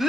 Ah,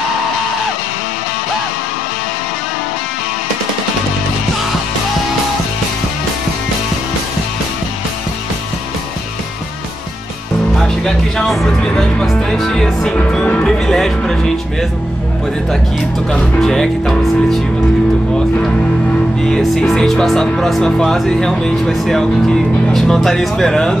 chegar aqui já é uma oportunidade bastante, assim, foi um privilégio pra gente mesmo poder estar aqui tocando com o Jack e tal, uma seletiva do Grito Rock. Tá? E assim, se a gente passar pra próxima fase, realmente vai ser algo que a gente não estaria esperando.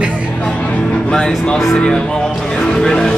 Mas, nossa, seria uma honra mesmo, de verdade.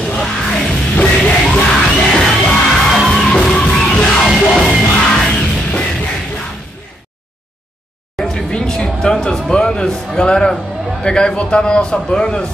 entre 20 e tantas bandas, a galera pegar e votar na nossa banda,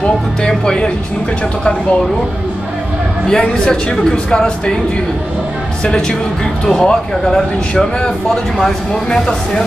pouco tempo aí, a gente nunca tinha tocado em Bauru. E a iniciativa que os caras têm de seletivo do Crypto Rock, a galera do Enxame é foda demais, movimenta a cena.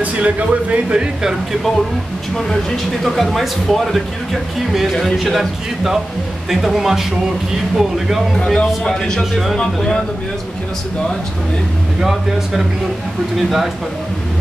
Assim, legal o evento aí, cara, porque Bauru, ultimamente, a gente tem tocado mais fora daqui do que aqui mesmo. A gente é daqui e tal, tenta arrumar show aqui, pô, legal um Cada os um aqui já teve uma tá banda mesmo aqui na cidade também. Legal até os caras abrindo oportunidade pra,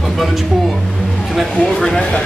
pra banda, tipo, que não é cover, né, cara?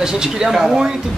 A gente queria muito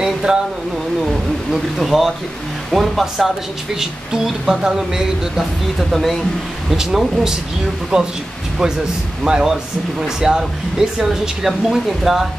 entrar no, no, no- no Grito Rock. O ano passado a gente fez de tudo para estar no meio da, da fita também. A gente não conseguiu por causa de, de coisas maiores assim, que influenciaram. Esse ano a gente queria muito entrar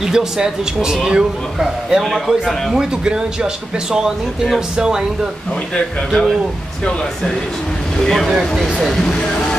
e deu certo, a gente conseguiu. É uma coisa muito grande, eu acho que o pessoal nem tem noção ainda É um intercâmbio, do Esse que é o lance, a gente. poder que tem isso aí.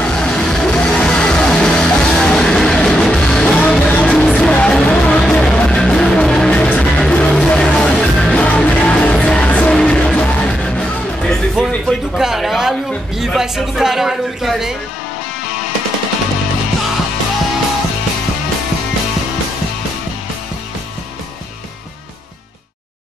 Foi, do caralho e vai ser do caralho ano que vem.